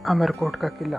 अमरकोट का किला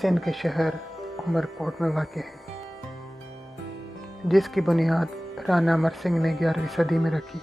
सिंध के शहर अमरकोट में वाक़ है, जिसकी बुनियाद राणा अमर सिंह ने ग्यारहवीं सदी में रखी,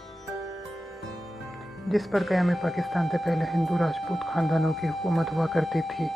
जिस पर क़याम पाकिस्तान से पहले हिंदू राजपूत खानदानों की हुकूमत हुआ करती थी।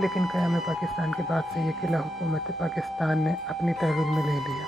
लेकिन क़याम पाकिस्तान के बाद से ये किला हुकूमत पाकिस्तान ने अपनी तहवील में ले लिया।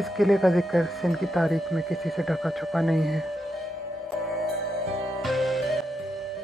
इस किले का ज़िक्र सिंध की तारीख में किसी से ढका छुपा नहीं है।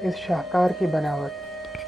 इस शाहकार की बनावट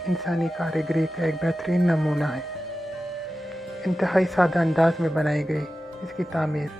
इंसानी कारीगरी का एक बेहतरीन नमूना है। इंतहाई सादा अंदाज में बनाई गई इसकी तामीर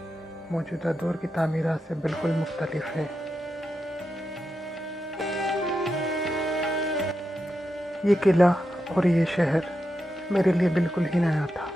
मौजूदा दौर की तामीरात से बिल्कुल मुख्तलिफ़ है। ये किला और ये शहर मेरे लिए बिल्कुल ही नया था।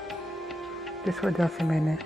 जिस वजह से मैंने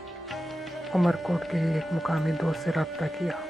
उमरकोट के एक मुकामी दोस्त से रबता किया।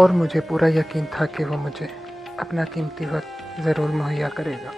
और मुझे पूरा यकीन था कि वो मुझे अपना कीमती वक्त ज़रूर मुहैया करेगा।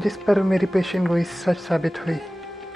जिस पर मेरी पेशन गोई सच साबित हुई,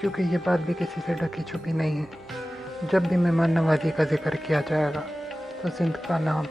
क्योंकि ये बात भी किसी से ढकी छुपी नहीं है। जब भी मेहमान नवाजी का ज़िक्र किया जाएगा तो सिंध का नाम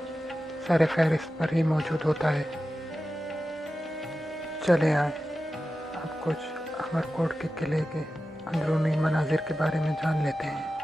सारे फहरिस्त पर ही मौजूद होता है। चले आए। अब कुछ अमरकोट के किले के अंदरूनी मनाजिर के बारे में जान लेते हैं।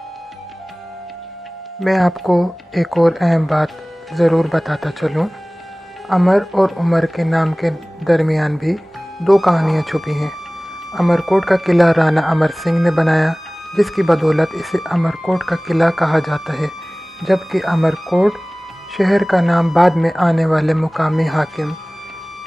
मैं आपको एक और अहम बात ज़रूर बताता चलूँ। अमर और उमर के नाम के दरमियान भी दो कहानियाँ छुपी हैं। अमरकोट का किला राणा अमर सिंह ने बनाया, जिसकी बदौलत इसे अमरकोट का किला कहा जाता है, जबकि अमरकोट शहर का नाम बाद में आने वाले मुकामी हाकिम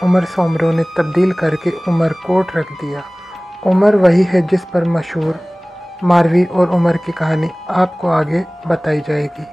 उमर सोमरों ने तब्दील करके उमरकोट रख दिया। उमर वही है जिस पर मशहूर मारवी और उमर की कहानी आपको आगे बताई जाएगी।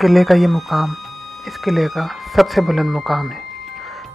किले का ये मुकाम इस किले का सबसे बुलंद मुकाम है,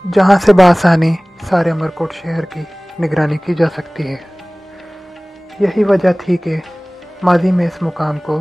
जहाँ से बासानी सारे अमरकोट शहर की निगरानी की जा सकती है। यही वजह थी कि माजी में इस मुकाम को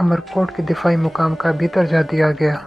अमरकोट के दिफाई मुकाम का भी दर्जा दिया गया,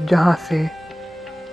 जहाँ से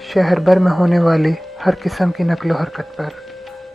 शहर भर में होने वाली हर किस्म की नकलो हरकत पर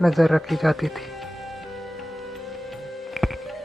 नज़र रखी जाती थी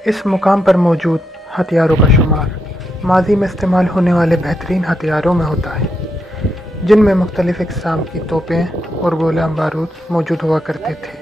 इस मुकाम पर मौजूद हथियारों का शुमार माजी में इस्तेमाल होने वाले बेहतरीन हथियारों में होता है जिनमें मुख्तलिफ़ इकसाम की तोपें और गोला बारूद मौजूद हुआ करते थे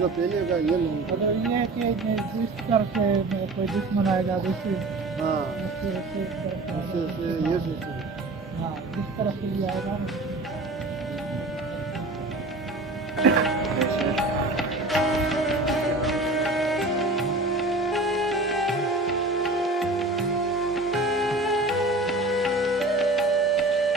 पहले का ये लोग। अगर ये है कि जिस तरफ़ से कोई दुश्मन आएगा दूसरी हाँ। उससे- से इससे ये से से हाँ जिस तरफ़ से भी आएगा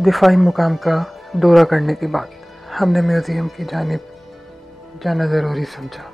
दिफाई मुकाम का दौरा करने के बाद हमने म्यूज़ियम की जानब जाना ज़रूरी समझा।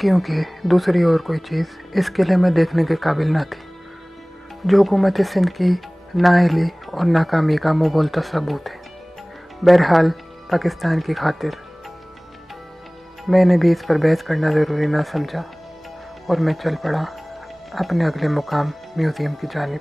क्योंकि दूसरी और कोई चीज़ इस किले में देखने के काबिल न थी। जो हुकूमत सिंध की नाअहली और नाकामी का मुँह बोलता सबूत है। बहरहाल, पाकिस्तान की खातिर मैंने भी इस पर बहस करना ज़रूरी ना समझा। और मैं चल पड़ा अपने अगले मुकाम म्यूज़ियम की जानब।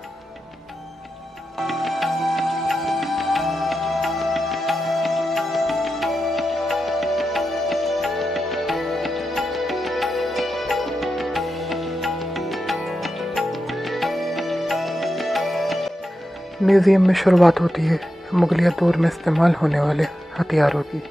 म्यूज़ियम में शुरुआत होती है मुगलिया दौर में इस्तेमाल होने वाले हथियारों की,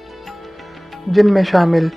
जिनमें शामिल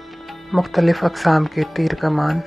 मुख्तलिफ़ अकसाम के तीर कमान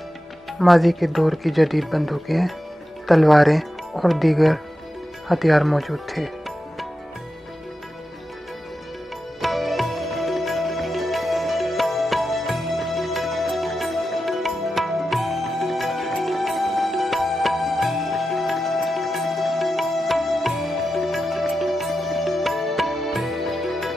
माजी के दौर की जदीद बंदूकें तलवारें और दीगर हथियार मौजूद थे।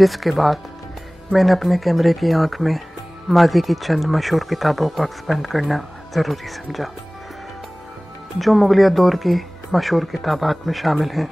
जिसके बाद मैंने अपने कैमरे की आँख में माजी की चंद मशहूर किताबों को एक्सपेंड करना ज़रूरी समझा। जो मुगलिया दौर की मशहूर किताबात में शामिल हैं।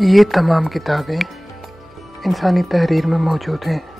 ये तमाम किताबें इंसानी तहरीर में मौजूद हैं।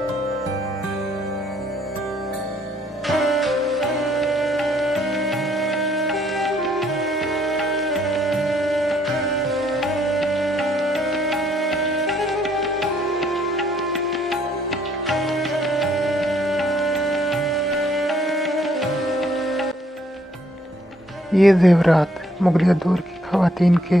ये जेवरात मुगलिया दौर की खातन के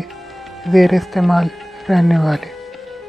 जेर इस्तेमाल रहने वाले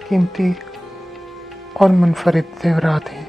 कीमती और मुनफरद जेवरात हैं।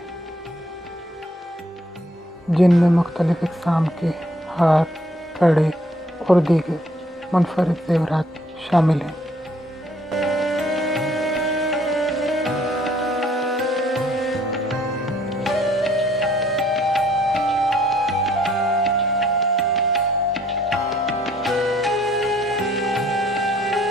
जिनमें मुख्तलिफ़ इकसाम के हार, कड़े और दीगर मुनफरद जेवरात शामिल हैं।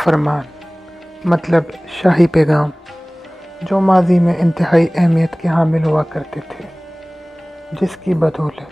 फरमान मतलब शाही पैगाम, जो माजी में इंतहाई अहमियत के हामिल हुआ करते थे, जिसकी बदौलत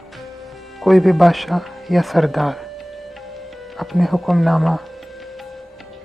कोई भी बादशाह या सरदार अपने हुक्मनामा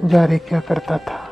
जारी किया करता था।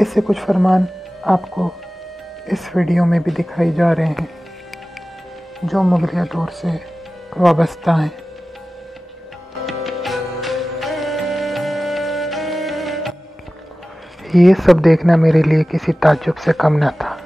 इससे कुछ फरमान आपको इस वीडियो में भी दिखाई जा रहे हैं, जो मुगलिया दौर से वाबस्ता हैं। ये सब देखना मेरे लिए किसी ताजुब से कम न था।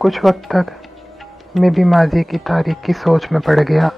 कुछ वक्त तक मैं भी माजी की तारीख की सोच में पड़ गया।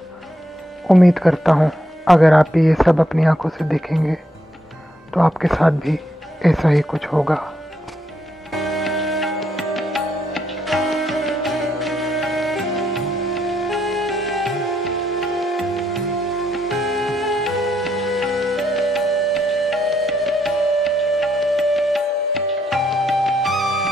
उम्मीद करता हूँ, अगर आप भी ये सब अपनी आँखों से देखेंगे तो आपके साथ भी ऐसा ही कुछ होगा।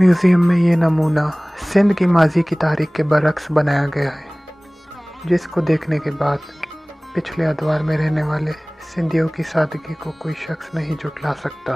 म्यूज़ियम में ये नमूना सिंध की माजी की तारीख के बरक्स बनाया गया है, जिसको देखने के बाद पिछले अदवार में रहने वाले सिंधियों की सादगी को कोई शख्स नहीं जुटला सकता।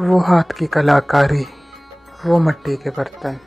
वो हाथ की कलाकारी, वो मट्टी के बर्तन।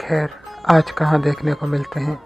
खैर, आज कहाँ देखने को मिलते हैं?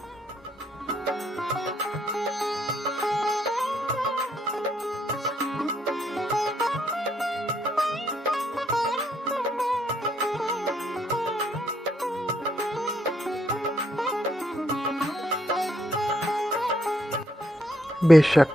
बेशक,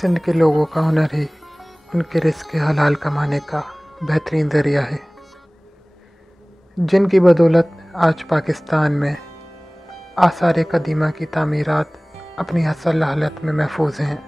सिंध के लोगों का हुनर ही उनके रिस्क हलाल कमाने का बेहतरीन ज़रिया है। जिनकी बदौलत आज पाकिस्तान में आसार कदीमा की तामीरात अपनी असल हालत में महफूज हैं।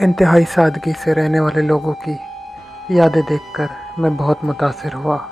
इंतहाई सादगी से रहने वाले लोगों की यादें देखकर मैं बहुत मुतासर हुआ।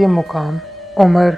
ये मुकाम उमर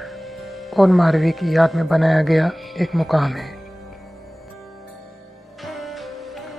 और मारवी की याद में बनाया गया एक मुकाम है।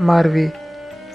मारवी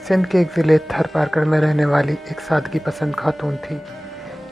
सिंध के एक ज़िले थर पारकर में रहने वाली एक सादगी पसंद खातून थी,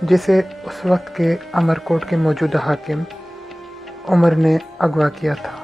जिसे उस वक्त के अमरकोट के मौजूदा हाकिम उमर ने अगवा किया था,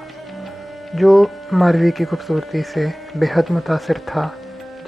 जो मारवी की खूबसूरती से बेहद मुतासर था,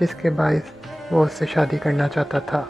जिसके बायस वो उससे शादी करना चाहता था।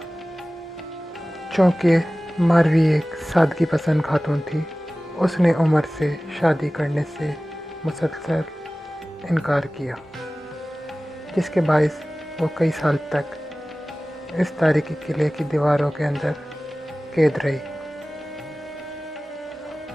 चूँकि मारवी एक सादगी पसंद खातून थी। उसने उमर से शादी करने से मुसलसल इनकार किया, जिसके बायस वो कई साल तक इस तारीखी किले की दीवारों के अंदर कैद रही।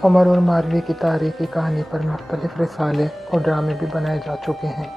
उमर और मारवी की तारीखी कहानी पर मुख्तलिफ़ रिसाले और ड्रामे भी बनाए जा चुके हैं,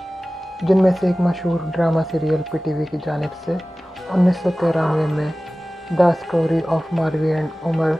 जिनमें से एक मशहूर drama serial P T V की जानब से उन्नीस सौ तिरानवे में the story of Marvi and Umar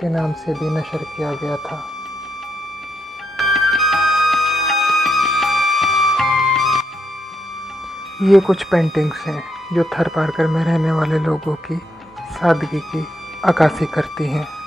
के नाम से भी नशर किया गया था। ये कुछ पेंटिंग्स हैं जो थर पारकर में रहने वाले लोगों की सादगी की अक्सी करती हैं।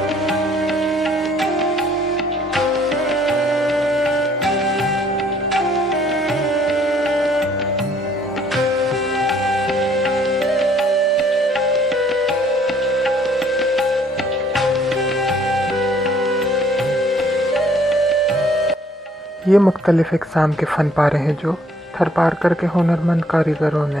ये मुख्तलिफ़ इकसाम के फ़न पारे हैं जो थर पार करके हुनरमंद कारीगरों ने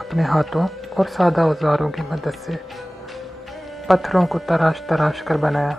अपने हाथों और सादा औजारों की मदद से पत्थरों को तराश तराश कर बनाया,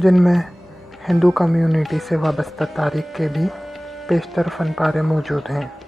जिनमें हिंदू कम्युनिटी से वाबस्ता तारीख के भी पेशतर फ़न पारे मौजूद हैं।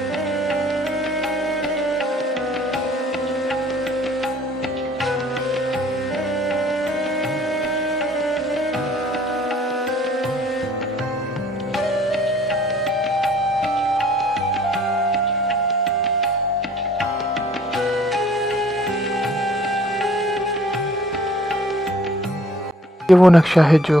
ये वो नक्शा है जो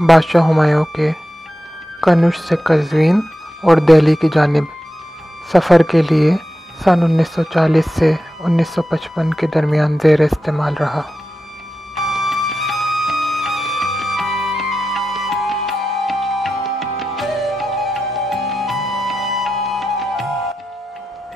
बादशाह हमायों के कनुश से कज़वीन और दिल्ली की जानब सफ़र के लिए सन 1940 से 1955 के दरमियान जेर इस्तेमाल रहा।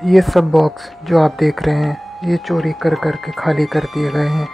ये सब बॉक्स जो आप देख रहे हैं, ये चोरी कर कर के खाली कर दिए गए हैं।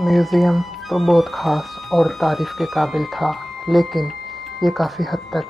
म्यूज़ियम तो बहुत ख़ास और तारीफ़ के काबिल था, लेकिन ये काफ़ी हद तक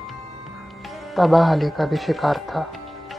तबाहली का भी शिकार था,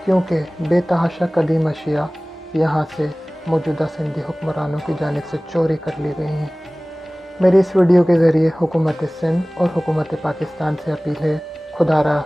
क्योंकि बेतहाशा कदीम अशिया यहाँ से मौजूदा सिंधी हुक्मरानों की जानब से चोरी कर ली गई हैं। मेरी इस वीडियो के ज़रिए हुकूमत सिंध और हुकूमत पाकिस्तान से अपील है खुदारा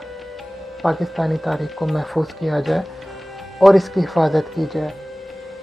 पाकिस्तानी तारीख को महफूज किया जाए और इसकी हिफाजत की जाए।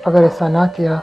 अगर ऐसा ना किया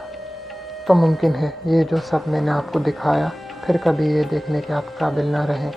तो मुमकिन है, ये जो सब मैंने आपको दिखाया, फिर कभी ये देखने के आप काबिल ना रहें।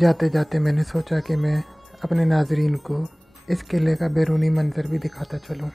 जाते जाते मैंने सोचा कि मैं अपने नाजरीन को इस किले का बैरूनी मंज़र भी दिखाता चलूँ।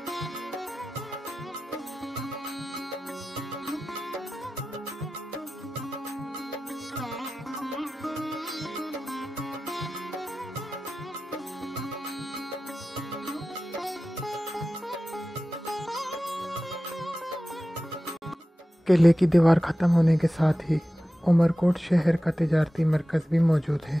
किले की दीवार ख़त्म होने के साथ ही उमरकोट शहर का तजारती मरकज़ भी मौजूद है,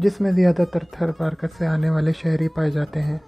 जिसमें ज़्यादातर थर पार्कर से आने वाले शहरी पाए जाते हैं।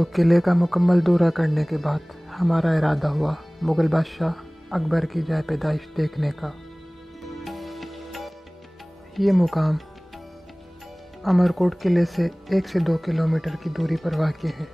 तो किले का मुकम्मल दौरा करने के बाद हमारा इरादा हुआ मुग़ल बादशाह अकबर की जाय पैदाइश देखने का। ये मुकाम अमरकोट किले से एक से दो किलोमीटर की दूरी पर वाक़ है।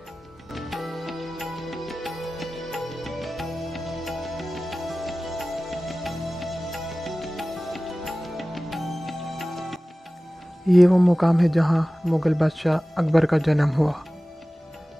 ये वो मुकाम है जहाँ मुग़ल बादशाह अकबर का जन्म हुआ।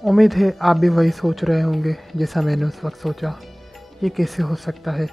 उम्मीद है आप भी वही सोच रहे होंगे जैसा मैंने उस वक्त सोचा। ये कैसे हो सकता है?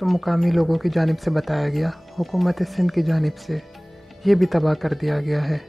तो मुकामी लोगों की जानब से बताया गया। हुकूमत सिंध की जानब से ये भी तबाह कर दिया गया है।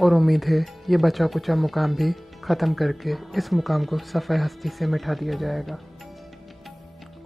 और उम्मीद है ये बचा कुचा मुकाम भी ख़त्म करके इस मुकाम को सफ़ाई हस्ती से मिटा दिया जाएगा।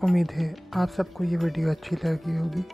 उम्मीद है आप सबको ये वीडियो अच्छी लगी होगी।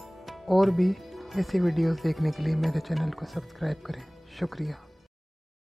और भी ऐसी वीडियोस देखने के लिए मेरे चैनल को सब्सक्राइब करें। शुक्रिया।